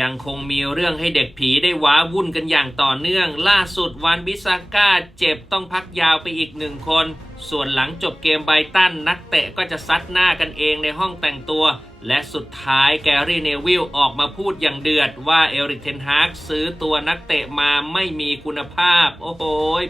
ยังคงมีเรื่องให้เด็กผีได้ว้าวุ่นกันอย่างต่อเนื่อง ล่าสุดวานบิซาก้าเจ็บต้องพักยาวไปอีกหนึ่งคน ส่วนหลังจบเกมไบตันนักเตะก็จะซัดหน้ากันเองในห้องแต่งตัว และสุดท้ายแกรี่เนวิลออกมาพูดอย่างเดือดว่าเอริกเทนฮากซื้อตัวนักเตะมาไม่มีคุณภาพ โอ้โห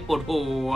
ปวดหัว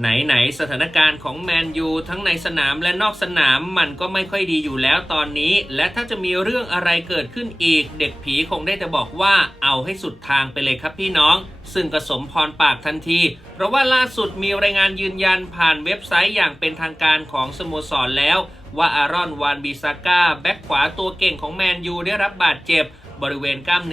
ไหน ๆ สถานการณ์ของแมนยูทั้งในสนามและนอกสนามมันก็ไม่ค่อยดีอยู่แล้วตอนนี้ และถ้าจะมีเรื่องอะไรเกิดขึ้นอีก เด็กผีคงได้แต่บอกว่าเอาให้สุดทางไปเลยครับพี่น้อง ซึ่งกระสมพรปากทันที เพราะว่าล่าสุดมีรายงานยืนยันผ่านเว็บไซต์อย่างเป็นทางการของสโมสรแล้ว ว่าอารอนวานบิซาก้าแบ็คขวาตัวเก่งของแมนยูได้รับบาดเจ็บบริเวณกล้ามเ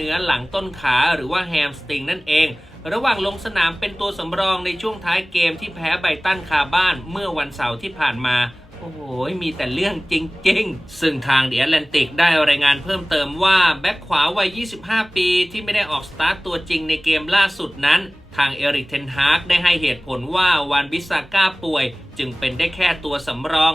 นื้อหลังต้นขาหรือว่าแฮมสตริงนั่นเอง ระหว่างลงสนามเป็นตัวสำรองในช่วงท้ายเกมที่แพ้ไบตันคาบ้านเมื่อวันเสาร์ที่ผ่านมาโอ้โห มีแต่เรื่องจริง ๆ ซึ่งทางเดียแลนติกได้รายงานเพิ่มเติมว่า แบ็คขวาวัย 25 ปีที่ไม่ได้ออกสตาร์ตตัวจริงในเกมล่าสุดนั้น ทางเอริกเทนฮากได้ให้เหตุผลว่าวานบิซาก้าป่วย จึงเป็นได้แค่ตัวสำรอง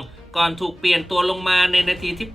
ก่อนถูกเปลี่ยนตัวลงมาในนาทีที่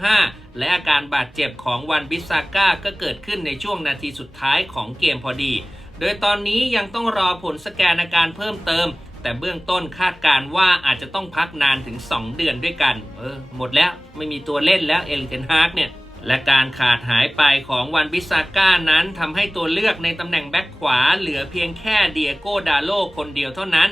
85 และอาการบาดเจ็บของวันบิซาก้าก็เกิดขึ้นในช่วงนาทีสุดท้ายของเกมพอดี โดยตอนนี้ยังต้องรอผลสแกนอาการเพิ่มเติม แต่เบื้องต้นคาดการว่าอาจจะต้องพักนานถึง 2 เดือนด้วยกัน เออ หมดแล้วไม่มีตัวเล่นแล้วเอลิเทนฮาร์กเนี่ยและการขาดหายไปของวันบิซาก้านั้นทำให้ตัวเลือกในตำแหน่งแบ็คขวาเหลือเพียงแค่เดียโกดาโลคนเดียวเท่านั้น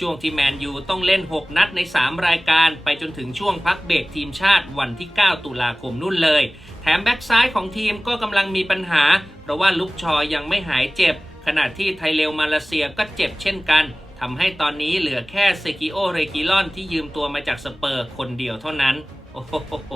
ช่วงที่แมนยูต้องเล่น 6 นัดใน 3 รายการ ไปจนถึงช่วงพักเบรกทีมชาติวันที่ 9 ตุลาคมนู่นเลย แถมแบ็กซ้ายของทีมก็กำลังมีปัญหา เพราะว่าลุกชอยังไม่หายเจ็บ ขณะที่ไทเลวมาเลเซียก็เจ็บเช่นกันทำให้ตอนนี้เหลือแค่เซกิโอเรกิลอนที่ยืมตัวมาจากสเปอร์คนเดียวเท่านั้น โอ้โห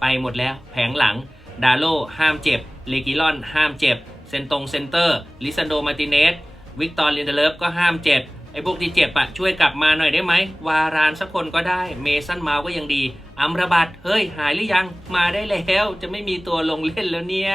ไปหมดแล้วแผงหลัง ดาโลห้ามเจ็บ เลกิลอนห้ามเจ็บ เซนตงเซนเตอร์ ลิซันโดมาติเนส วิกตอร์ลินเดเลฟก็ห้ามเจ็บ ไอ้พวกที่เจ็บอะช่วยกลับมาหน่อยได้ไหม วารานสักคนก็ได้ เมสันเมาก็ยังดี อัมรบัตเฮ้ย หายหรือยัง มาได้แล้ว จะไม่มีตัวลงเล่นแล้วเนี่ย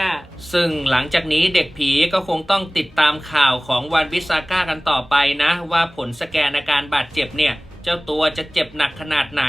ซึ่งหลังจากนี้เด็กผีก็คงต้องติดตามข่าวของวันวิสาก้ากันต่อไปนะ ว่าผลสแกนอาการบาดเจ็บเนี่ยเจ้าตัวจะเจ็บหนักขนาดไหน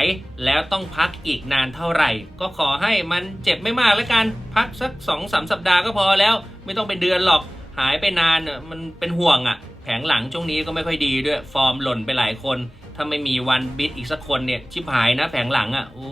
แล้วต้องพักอีกนานเท่าไหร่ ก็ขอให้มันเจ็บไม่มากแล้วกัน พักสัก2อสสัปดาห์ก็พอแล้ว ไม่ต้องเป็นเดือนหรอก หายไปนานมันเป็นห่วงอะ่ะ แผงหลังช่วงนี้ก็ไม่ค่อยดีด้วย ฟอร์มหล่นไปหลายคน ถ้าไม่มีวันบิดอีกสักคนเนี่ยชิบหายนะแผงหลังอะ่ะโอ้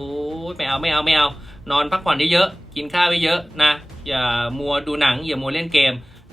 ยไม่เอาไม่เอาไม่เอา นอนพักผ่อนเยอะๆกินข้าวเยอะๆนะ อย่ามัวดูหนัง อย่ามัวเล่นเกม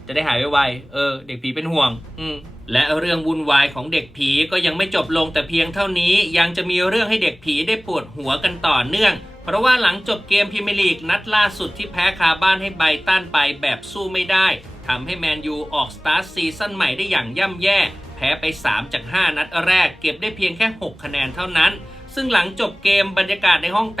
จะได้หายไวๆเออ เด็กผีเป็นห่วง อืมและเรื่องวุ่นวายของเด็กผีก็ยังไม่จบลงแต่เพียงเท่านี้ยังจะมีเรื่องให้เด็กผีได้ปวดหัวกันต่อเนื่อง เพราะว่าหลังจบเกมพรีเมียร์ลีกนัดล่าสุดที่แพ้คาบ้านให้ไบตันไปแบบสู้ไม่ได้ ทำให้แมนยูออกสตาร์ทซีซั่นใหม่ได้อย่างย่ำแย่ แพ้ไป 3 จาก 5 นัดแรก เก็บได้เพียงแค่ 6 คะแนนเท่านั้น ซึ่งหลังจบเกมบรรยากาศในห้องแ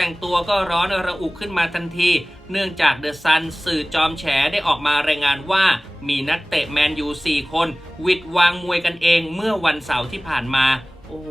ต่งตัวก็ร้อนระอุขึ้นมาทันที เนื่องจากเดอะซันสื่อจอมแฉได้ออกมารายงานว่า มีนักเตะแมนยู4คน วิดวางมวยกันเองเมื่อวันเสาร์ที่ผ่านมา อ้โห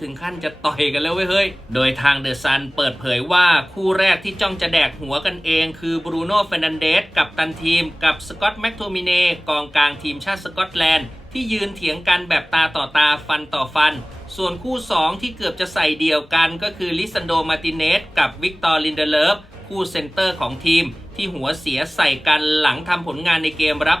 ถึงขั้นจะต่อยกันแล้วเว้ยเฮ้ย โดยทางเดอะซันเปิดเผยว่าคู่แรกที่จ้องจะแดกหัวกันเอง คือบรูโน่เฟนันเดสกับตันทีม กับสกอตแม็กโทมิเนกองกลางทีมชาติสกอตแลนด์ ที่ยืนเถียงกันแบบตาต่อตาฟันต่อฟัน ส่วนคู่ 2 ที่เกือบจะใส่เดียวกันก็คือลิซันโดมาติเนสกับวิกตอร์ลินเดเลฟคู่เซนเตอร์ของทีมที่หัวเสียใส่กันหลังทำผลงานในเกมรับ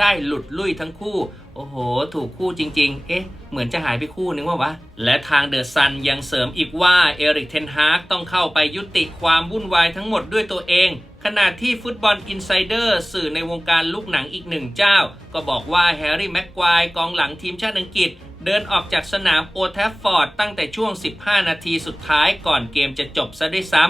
ได้หลุดลุ่ยทั้งคู่ โอ้โห ถูกคู่จริง ๆ เอ๊ะ เหมือนจะหายไปคู่นึงว่าวะ และทางเดอะซันยังเสริมอีกว่าเอริกเทนฮากต้องเข้าไปยุติความวุ่นวายทั้งหมดด้วยตัวเอง ขณะที่ฟุตบอลอินไซเดอร์สื่อในวงการลูกหนังอีกหนึ่งเจ้า ก็บอกว่าแฮร์รี่แม็กควายกองหลังทีมชาติอังกฤษ เดินออกจากสนามโอแทฟฟอร์ดตั้งแต่ช่วง 15 นาทีสุดท้ายก่อนเกมจะจบซะด้วยซ้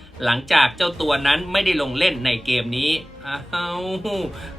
ำหลังจากเจ้าตัวนั้นไม่ได้ลงเล่นในเกมนี้อ้าว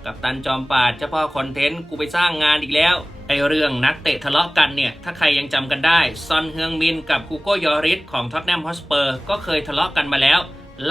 กับตันจอมปาดเฉพาะคอนเทนต์กูไปสร้างงานอีกแล้ว ไอเรื่องนักเตะทะเลาะกันเนี่ย ถ้าใครยังจำกันได้ ซอนเฮืองมินกับคูโกยอริสของท็อตแนมฮอสเปอร์ก็เคยทะเลาะกันมาแล้ว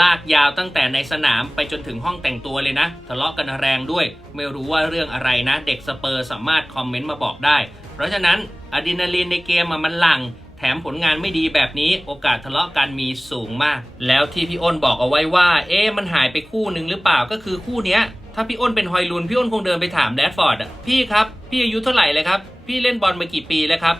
ลากยาวตั้งแต่ในสนามไปจนถึงห้องแต่งตัวเลยนะ ทะเลาะกันแรงด้วย ไม่รู้ว่าเรื่องอะไรนะ เด็กสเปอร์สามารถคอมเมนต์มาบอกได้ เพราะฉะนั้นอะดรีนาลีนในเกมมันหลั่งแถมผลงานไม่ดีแบบนี้โอกาสทะเลาะกันมีสูงมาก แล้วที่พี่อ้นบอกเอาไว้ว่า เอ๊ะมันหายไปคู่หนึ่งหรือเปล่าก็คือคู่เนี้ย ถ้าพี่อ้นเป็นฮอยลุนพี่อ้นคงเดินไปถามแดดฟอร์ดอะพี่ครับพี่อายุเท่าไหร่เลยครับพี่เล่นบอลมากี่ปีแล้วครับ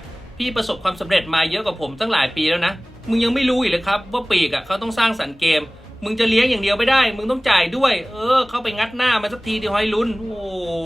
พี่ประสบความสำเร็จมาเยอะกว่าผมตั้งหลายปีแล้วนะมึงยังไม่รู้อีกเลยครับว่าปีกอะเขาต้องสร้างสรรค์เกม มึงจะเลี้ยงอย่างเดียวไม่ได้ มึงต้องจ่ายด้วย เออ เข้าไปงัดหน้ามาสักทีที่ฮอยลุนโอ้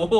โห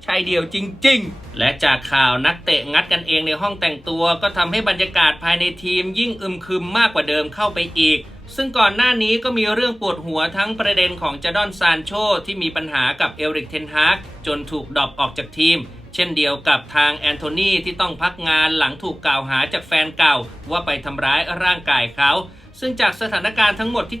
ชายเดียวจริง ๆ และจากข่าวนักเตะงัดกันเองในห้องแต่งตัว ก็ทำให้บรรยากาศภายในทีมยิ่งอึมครึมมากกว่าเดิมเข้าไปอีกซึ่งก่อนหน้านี้ก็มีเรื่องปวดหัวทั้งประเด็นของจาดอนซานโชที่มีปัญหากับเอริกเทนฮากจนถูกดรอปออกจากทีม เช่นเดียวกับทางแอนโทนีที่ต้องพักงานหลังถูกกล่าวหาจากแฟนเก่า ว่าไปทำร้ายร่างกายเขา ซึ่งจากสถานการณ์ทั้งหมดที่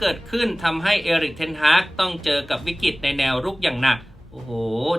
เกิดขึ้นทำให้เอริกเทนฮากต้องเจอกับวิกฤตในแนวรุกอย่างหนัก อ้โห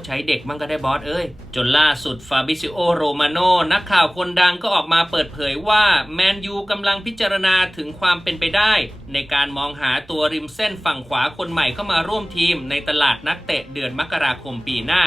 ใช้เด็กมันก็ได้บอสเอ้ย จนล่าสุดฟาบิซิโอโรมาโนนักข่าวคนดังก็ออกมาเปิดเผยว่า แมนยูกำลังพิจารณาถึงความเป็นไปได้ ในการมองหาตัวริมเส้นฝั่งขวาคนใหม่เข้ามาร่วมทีมในตลาดนักเตะเดือนมกราคมปีหน้า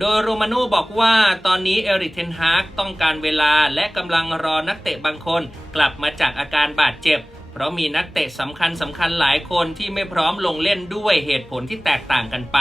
โดยโรมาโน่บอกว่าตอนนี้เอริกเทนฮากต้องการเวลาและกำลังรอนักเตะบางคน กลับมาจากอาการบาดเจ็บเพราะมีนักเตะสำคัญสำคัญหลายคนที่ไม่พร้อมลงเล่นด้วยเหตุผลที่แตกต่างกันไป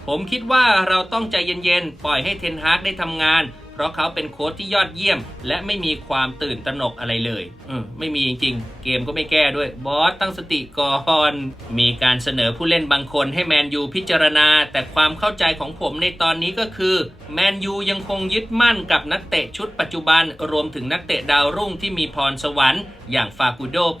ผมคิดว่าเราต้องใจเย็นๆ ปล่อยให้เทนฮากได้ทำงาน เพราะเขาเป็นโค้ชที่ยอดเยี่ยม และไม่มีความตื่นตระหนกอะไรเลยเออไม่มีจริงๆ เกมก็ไม่แก้ด้วย บอสตั้งสติก่อนมีการเสนอผู้เล่นบางคนให้แมนยูพิจารณา แต่ความเข้าใจของผมในตอนนี้ก็คือ แมนยูยังคงยึดมั่นกับนักเตะชุดปัจจุบัน รวมถึงนักเตะดาวรุ่งที่มีพรสวรรค์ อย่างฟากูโดเป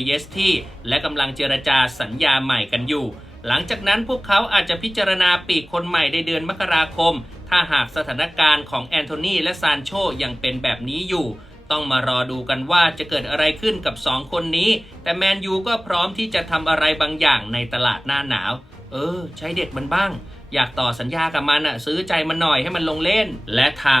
เยสที่และกำลังเจรจาสัญญาใหม่กันอยู่ หลังจากนั้นพวกเขาอาจจะพิจารณาปีกคนใหม่ในเดือนมกราคม ถ้าหากสถานการณ์ของแอนโทนีและซานโชยังเป็นแบบนี้อยู่ ต้องมารอดูกันว่าจะเกิดอะไรขึ้นกับ 2 คนนี้ แต่แมนยูก็พร้อมที่จะทำอะไรบางอย่างในตลาดหน้าหนาว เออ ใช้เด็กมันบ้าง อยากต่อสัญญากับมันอะซื้อใจมันหน่อยให้มันลงเล่น และทาง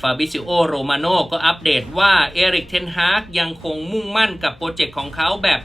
ฟาบิซิโอโรมาโนก็อัปเดตว่าเอริกเทนฮากยังคงมุ่งมั่นกับโปรเจกต์ของเขาแบบ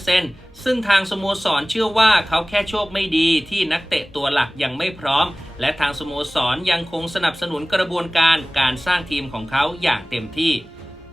100%ซึ่งทางสโมสรเชื่อว่าเขาแค่โชคไม่ดีที่นักเตะตัวหลักยังไม่พร้อม และทางสโมสรยังคงสนับสนุนกระบวนการการสร้างทีมของเขาอย่างเต็มที่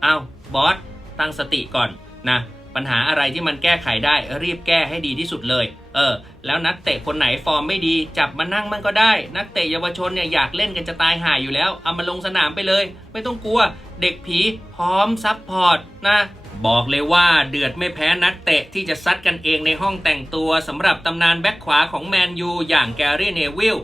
อ้าวบอสตั้งสติก่อนนะปัญหาอะไรที่มันแก้ไขได้รีบแก้ให้ดีที่สุดเลย เออแล้วนักเตะคนไหนฟอร์มไม่ดี จับมานั่งมันก็ได้ นักเตะเยาวชนเนี่ยอยากเล่นกันจะตายห่าอยู่แล้ว เอามาลงสนามไปเลย ไม่ต้องกลัว เด็กผีพร้อมซับพอร์ตนะบอกเลยว่าเดือดไม่แพ้นักเตะที่จะซัดกันเองในห้องแต่งตัวสำหรับตำนานแบ็คขวาของแมนยูอย่างแกรี่เนวิล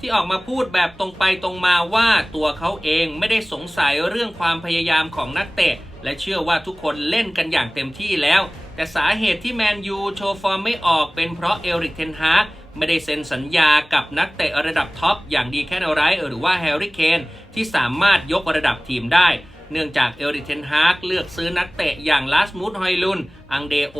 ที่ออกมาพูดแบบตรงไปตรงมาว่าตัวเขาเองไม่ได้สงสัยเรื่องความพยายามของนักเตะ และเชื่อว่าทุกคนเล่นกันอย่างเต็มที่แล้ว แต่สาเหตุที่แมนยูโชว์ฟอร์มไม่ออกเป็นเพราะเอริกเทนฮากไม่ได้เซ็นสัญญากับนักเตะระดับท็อปอย่างดีแค่นไรหรือว่าแฮร์รี่เคนที่สามารถยกระดับทีมได้ เนื่องจากเอริกเทนฮาร์กเลือกซื้อนักเตะอย่างลาสมูดฮอยลุน อังเดโอ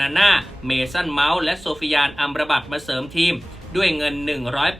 นาน่า เมสันเมาส์และโซฟิยานอัมรบัตมาเสริมทีม ด้วยเงิน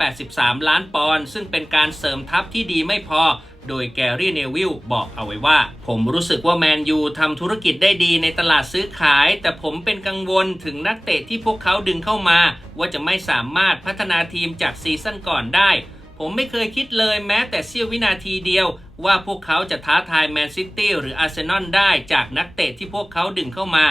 183 ล้านปอนด์ซึ่งเป็นการเสริมทัพที่ดีไม่พอ โดยแกรี่เนวิลบอกเอาไว้ว่า ผมรู้สึกว่าแมนยูทำธุรกิจได้ดีในตลาดซื้อขาย แต่ผมเป็นกังวลถึงนักเตะที่พวกเขาดึงเข้ามา ว่าจะไม่สามารถพัฒนาทีมจากซีซั่นก่อนได้ ผมไม่เคยคิดเลยแม้แต่เสี้ยววินาทีเดียว ว่าพวกเขาจะท้าทายแมนซิตี้หรืออาร์เซนอลได้จากนักเตะที่พวกเขาดึงเข้ามา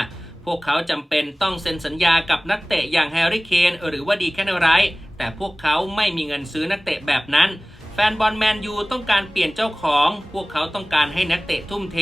พวกเขาจำเป็นต้องเซ็นสัญญากับนักเตะอย่างแฮร์รี่เคนหรือว่าดีแคนไรท์แต่พวกเขาไม่มีเงินซื้อนักเตะแบบนั้น แฟนบอลแมนยูต้องการเปลี่ยนเจ้าของ พวกเขาต้องการให้นักเตะทุ่มเท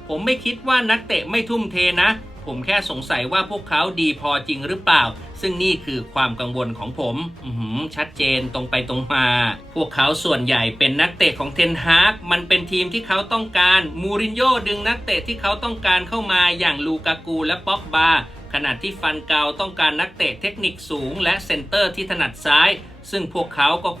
ผมไม่คิดว่านักเตะไม่ทุ่มเทนะ ผมแค่สงสัยว่าพวกเขาดีพอจริงหรือเปล่า ซึ่งนี่คือความกังวลของผมอืชัดเจนตรงไปตรงมา พวกเขาส่วนใหญ่เป็นนักเตะของเทนฮากมันเป็นทีมที่เขาต้องการ มูรินโญ่ดึงนักเตะที่เขาต้องการเข้ามาอย่างลูกากูและป็อกบาขณะที่ฟันเกาต้องการนักเตะเทคนิคสูง และเซนเตอร์ที่ถนัดซ้าย ซึ่งพวกเขาก็ค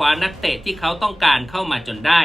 ว้านักเตะที่เขาต้องการเข้ามาจนได้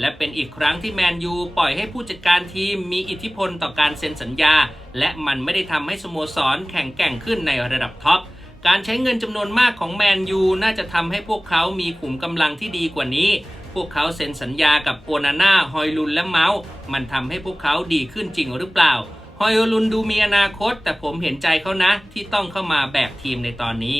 และเป็นอีกครั้งที่แมนยูปล่อยให้ผู้จัดการทีมมีอิทธิพลต่อการเซ็นสัญญา และมันไม่ได้ทำให้สโมสรแข่งแกร่งขึ้นในระดับท็อปการใช้เงินจำนวนมากของแมนยูน่าจะทำให้พวกเขามีขุมกำลังที่ดีกว่านี้ พวกเขาเซ็นสัญญากับโอนาน่า ฮอยลุนและเมาส์ มันทำให้พวกเขาดีขึ้นจริงหรือเปล่า ฮอยลุนดูมีอนาคต แต่ผมเห็นใจเขานะ ที่ต้องเข้ามาแบกทีมในตอนนี้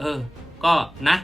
เออ ก็นะ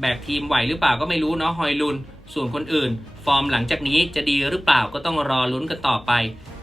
แบกทีมไหวหรือเปล่าก็ไม่รู้เนาะฮอยลุน ส่วนคนอื่น ฟอร์มหลังจากนี้จะดีหรือเปล่าก็ต้องรอลุ้นกันต่อไป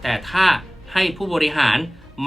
แต่ถ้าให้ผู้บริหาร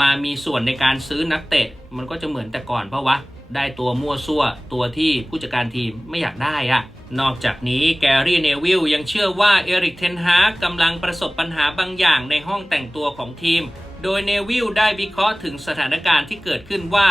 มามีส่วนในการซื้อนักเตะ มันก็จะเหมือนแต่ก่อนเพราะวะได้ตัวมั่วซั่วตัวที่ผู้จัดการทีมไม่อยากได้อะนอกจากนี้แกรี่เนวิลยังเชื่อว่าเอริกเทนฮากกำลังประสบปัญหาบางอย่างในห้องแต่งตัวของทีม โดยเนวิลได้วิเคราะห์ถึงสถานการณ์ที่เกิดขึ้นว่า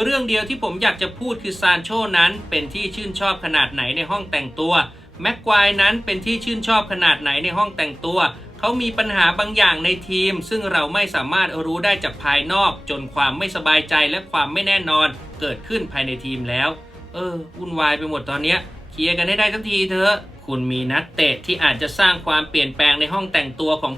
เรื่องเดียวที่ผมอยากจะพูดคือซานโชนั้นเป็นที่ชื่นชอบขนาดไหนในห้องแต่งตัวแม็กควายนั้นเป็นที่ชื่นชอบขนาดไหนในห้องแต่งตัว เขามีปัญหาบางอย่างในทีม ซึ่งเราไม่สามารถรู้ได้จากภายนอก จนความไม่สบายใจและความไม่แน่นอน เกิดขึ้นภายในทีมแล้ว เออวุ่นวายไปหมดตอนเนี้ยเคลียร์กันให้ได้สักทีเถอะ คุณมีนักเตะที่อาจจะสร้างความเปลี่ยนแปลงในห้องแต่งตัวของ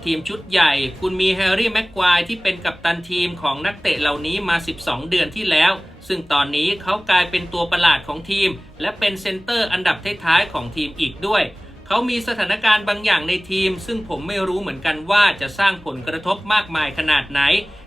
ทีมชุดใหญ่ คุณมีแฮร์รี่แม็กควายที่เป็นกัปตันทีมของนักเตะเหล่านี้มา 12 เดือนที่แล้ว ซึ่งตอนนี้เขากลายเป็นตัวประหลาดของทีม และเป็นเซนเตอร์อันดับท้ายๆของทีมอีกด้วย เขามีสถานการณ์บางอย่างในทีม ซึ่งผมไม่รู้เหมือนกันว่าจะสร้างผลกระทบมากมายขนาดไหน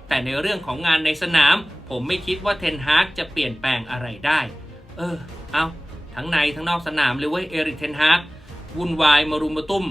แต่ในเรื่องของงานในสนาม ผมไม่คิดว่าเทนฮากจะเปลี่ยนแปลงอะไรได้ เออ เอาทั้งในทั้งนอกสนามเลยเว้ยเอริกเทนฮาก วุ่นวายมารุมมาตุ้ม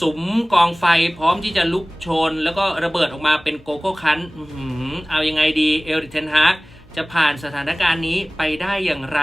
สุมกองไฟพร้อมที่จะลุกโชน แล้วก็ระเบิดออกมาเป็นโกโก้คันอื้อหือเอายังไงดีเอริกเทนฮากจะผ่านสถานการณ์นี้ไปได้อย่างไร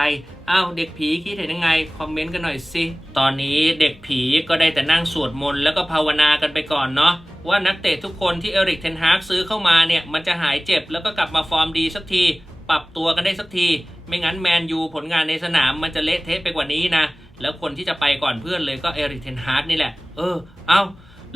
อ้าวเด็กผีคิดเห็นยังไง คอมเมนต์กันหน่อยสิ ตอนนี้เด็กผีก็ได้แต่นั่งสวดมนต์แล้วก็ภาวนากันไปก่อนเนาะว่านักเตะทุกคนที่เอริกเทนฮากซื้อเข้ามาเนี่ย มันจะหายเจ็บแล้วก็กลับมาฟอร์มดีสักที ปรับตัวกันได้สักที ไม่งั้นแมนยูผลงานในสนามมันจะเละเทะไปกว่านี้นะ แล้วคนที่จะไปก่อนเพื่อนเลยก็เอริกเทนฮากนี่แหละ เออ เอา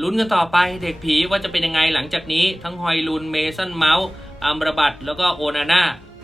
ลุ้นกันต่อไปเด็กผีว่าจะเป็นยังไงหลังจากนี้ ทั้งฮอยลุนเมสันเมาส์อัมราบัตแล้วก็โอนาน่า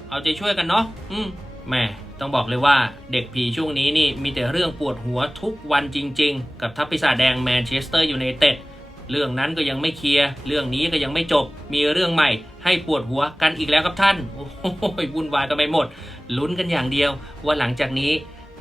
เอาใจช่วยกันเนาะอืมแหม่ต้องบอกเลยว่าเด็กผีช่วงนี้นี่มีแต่เรื่องปวดหัวทุกวันจริง ๆ กับทัพปีศาจแดงแมนเชสเตอร์ยูไนเต็ดเรื่องนั้นก็ยังไม่เคลียร์ เรื่องนี้ก็ยังไม่จบ มีเรื่องใหม่ให้ปวดหัวกันอีกแล้วครับท่าน โอ้โหวุ่นวายกันไปหมด ลุ้นกันอย่างเดียวว่าหลังจากนี้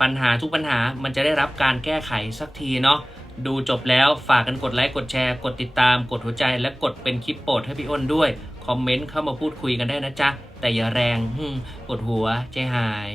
ปัญหาทุกปัญหามันจะได้รับการแก้ไขสักทีเนาะดูจบแล้วฝากกันกดไลค์กดแชร์กดติดตาม กดหัวใจและกดเป็นคลิปโปรดให้พี่อ้นด้วย คอมเมนต์เข้ามาพูดคุยกันได้นะจ๊ะ แต่อย่าแรงหึ่มปวดหัวใจหาย